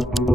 Thank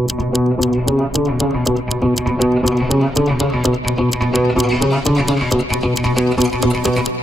you.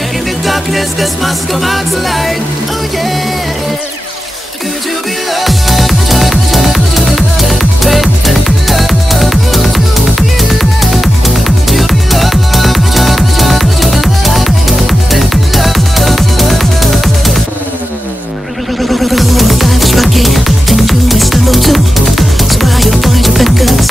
And in the darkness, this must come out to light. Oh yeah. Could you be loved? Rocket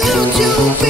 Could you be?